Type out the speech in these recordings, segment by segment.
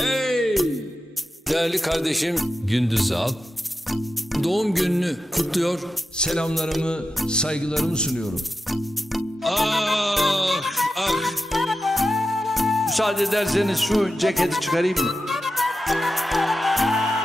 Hey! Değerli kardeşim Gündüz Al. Doğum gününü kutluyor. Selamlarımı, saygılarımı sunuyorum. Ah, ah. Müsaade ederseniz şu ceketi çıkarayım mı?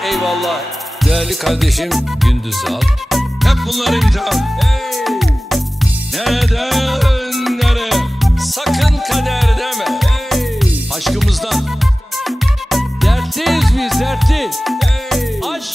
Eyvallah. Değerli kardeşim Gündüz Al. Hep bunlar imtihan. Hey! Neden, nereye? Sakın kader deme. Hey! Aşkımızdan.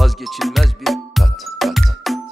vazgeçilmez bir tat, tat,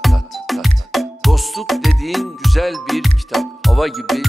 tat, tat. Dostluk dediğin güzel bir kitap. Hava gibi,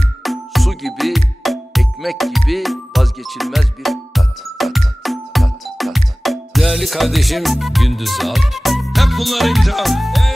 su gibi, ekmek gibi vazgeçilmez bir tat, tat, tat, tat. Değerli kardeşim Gündüz Al. Hep bunlar imtihan. Hey!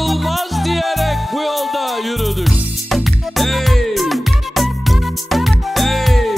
Yorulmaz diyerek bu yolda yürüdük. Hey! Hey!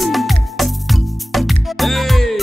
Hey!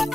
Thank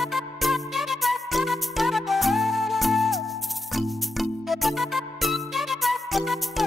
you.